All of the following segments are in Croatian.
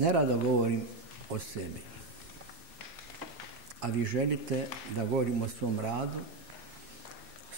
nerado govorim o sebi. A vi želite da govorim o svom radu,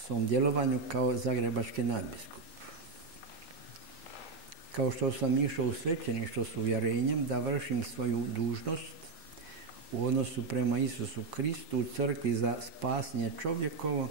svom djelovanju kao zagrebački nadbiskup. Kao što sam išao u svećeništvo s uvjerenjem da vršim svoju dužnost u odnosu prema Isusu Kristu u crkvi za spasnje čovjekovo,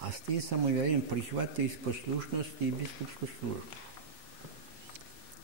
a s tim sam uvjeren prihvatio iz poslušnosti i biskupsku službu.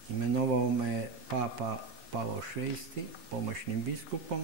Imenovao me Papa Pavo VI pomoćnim biskupom,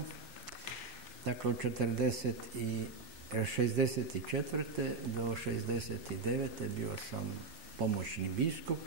dakle od 40 i 64. do 69. bio sam pomoćni biskup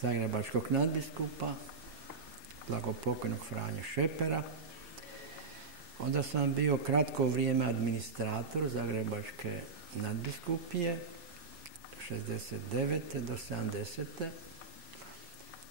Zagrebačkog nadbiskupa, blagopokojnog Franje Šepera. Onda sam bio kratko vrijeme administrator Zagrebačke nadbiskupije, 69. do 70.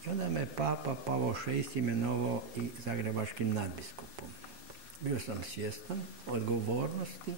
I onda me Papa Pavo VI imenovao i Zagrebačkim nadbiskupom. Bio sam svjestan odgovornosti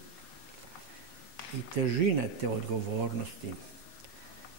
i težine te odgovornosti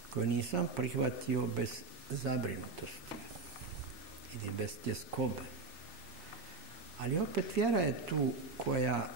koje nisam prihvatio bez zabrinutosti ili bez tjeskobe. Ali opet vjera je tu koja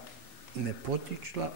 me potičla,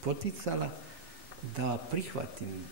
poticala da prihvatim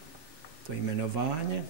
to imenovanje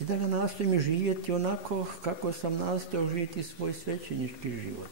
i da ga nastojim živjeti onako kako sam nastojao živjeti svoj svećenički život.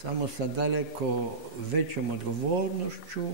Samo sa daleko većom odgovornošću,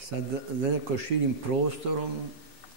sa daleko širim prostorom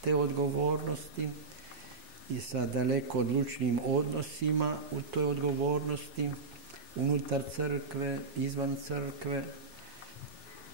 te odgovornosti i sa daleko odlučnim odnosima u toj odgovornosti unutar crkve, izvan crkve,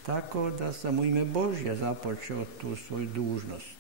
tako da sam u ime Božja započeo tu svoju dužnost.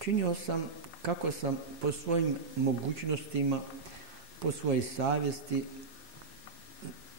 Činio sam kako sam po svojim mogućnostima, po svojoj savjesti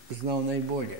znao najbolje.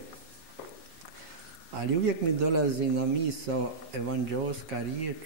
Ali uvijek mi dolazi na misao evanđelska riječ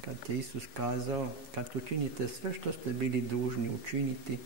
kad je Isus kazao, kad učinite sve što ste bili dužni učiniti,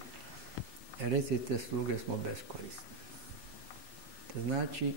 recite sluge smo beskorisni. To znači,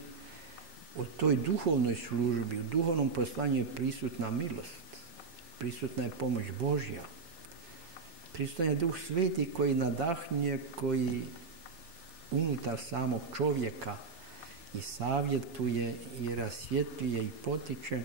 u toj duhovnoj službi, u duhovnom poslanju je prisutna milost, prisutna je pomoć Božja, prisutan je duh sveti koji nadahnje, koji unutar samog čovjeka i savjetuje i rasvjetljuje i potiče.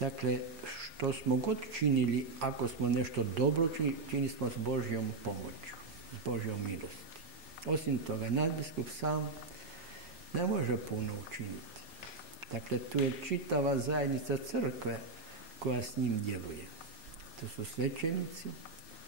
Dakle, što smo god činili, ako smo nešto dobro činili, čini smo s Božjom pomoću, s Božjom milosti. Osim toga, nadbiskup sam ne može puno učiniti. Dakle, tu je čitava zajednica crkve koja s njim djeluje. To su svećenici,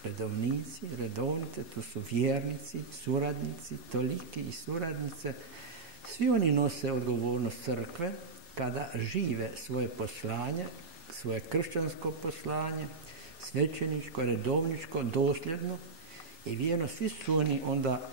redovnici, redovnice, to su vjernici, suradnici, tolike i suradnice. Svi oni nose odgovornost crkve kada žive svoje poslanje, svoje kršćansko poslanje, svećeničko, redovničko, dosljedno i vjerno svi su oni onda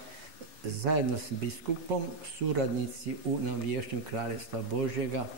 zajedno s biskupom suradnici u navješćem kraljevstva Božjega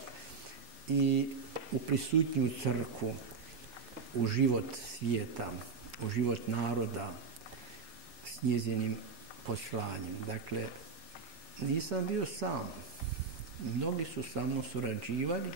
i u prisutnju crkvu, u život svijeta u život naroda s njezinim poslanjem. Dakle, nisam bio sam. Mnogi su sa mnom surađivali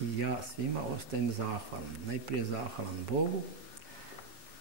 i ja svima ostajem zahvalan. Najprije zahvalan Bogu,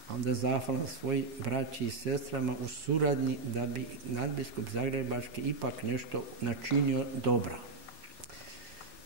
a onda zahvalan svojim braći i sestrama u suradnji da bi nadbiskup Zagrebački ipak nešto načinio dobra.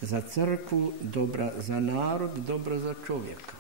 Za crkvu dobra, za narod dobra za čovjeka.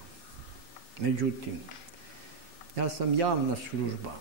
Međutim, ja sam javna služba.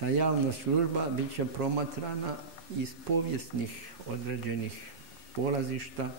Ta javna služba bit će promatrana iz povijesnih određenih polazišta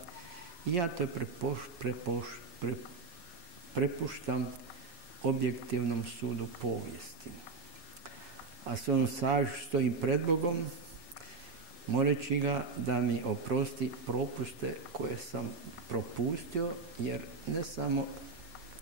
i ja to prepuštam objektivnom sudu povijesti. A s ovom saž stojim pred Bogom, moleći ga da mi oprosti propuste koje sam propustio, jer ne samo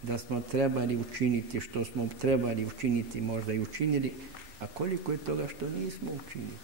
da smo trebali učiniti što smo trebali učiniti, možda i učinili, a koliko je toga što nismo učinili.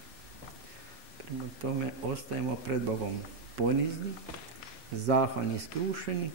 Prema tome ostajemo pred Bogom ponizni, zahvalni, skrušeni,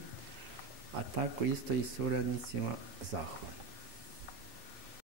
a tako isto i suradnicima zahvalni.